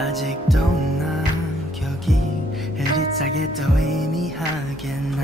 아직도 나 격이 흐릿하게 또 의미하겠나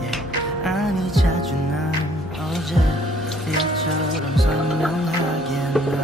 yeah. 아니 자주 난 어제 일처럼 선명하게 나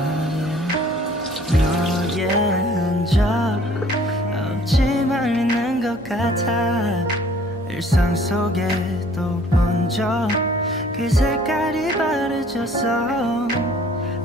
yeah. 너의 흔적 없지만 있는 것 같아 일상 속에 또 번져 그 색깔이 바래졌어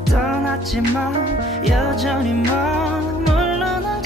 떠났지만 여전히 먼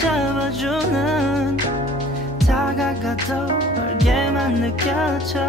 물러 날 잡아주는 다가가도 멀게만 느껴져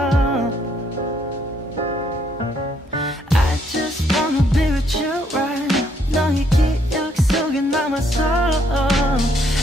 I just wanna be with you right now 너의 기억 속에 남았어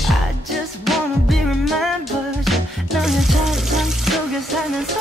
I just wanna be remembered 너의 잔상 속에 살면서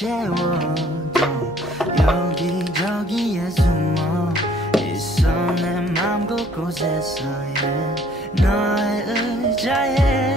채워도 여기저기에 숨어 있어. 내 맘 곳곳에서 yeah. 너의 의자에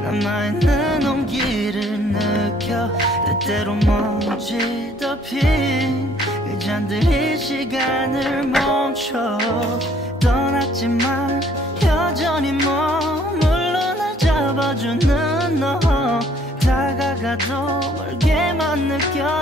남아있는 온기를 느껴. 때때로 먼지 덮인 그 잔들이 시간을 멈춰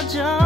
just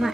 まい。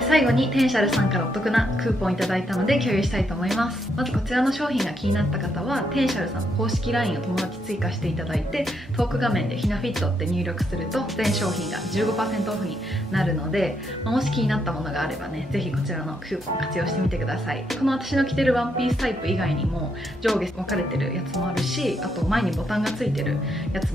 で最後にテンシャルさんからお得なクーポンいただいたので共有したいと思います。まずこちらの商品が気になった方はテンシャルさんの公式 LINE を友達追加していただいてトーク画面でひなフィットって入力すると全商品が15%オフになるので、まあ、もし気になったものがあればねぜひこちらのクーポン活用してみてください。この私の着てるワンピースタイプ以外にも上下分かれてるやつもあるしあと前にボタンがついてるやつ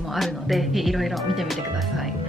もあるのでいろいろ見てみてください。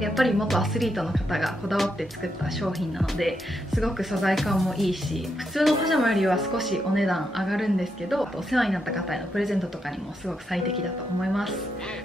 やっぱり元アスリートの方がこだわって作った商品なのですごく素材感もいいし普通のパジャマよりは少しお値段上がるんですけどお世話になった方へのプレゼントとかにもすごく最適だと思います。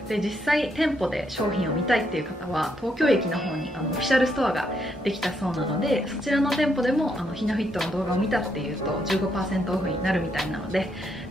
で実際店舗で商品を見たいっていう方は東京駅の方にあのオフィシャルストアができたそうなのでそちらの店舗でもあのひなフィットの動画を見たっていうと15%オフになるみたいなので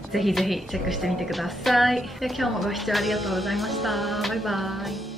ぜひぜひチェックしてみてください。で今日もご視聴ありがとうございました。バイバイ。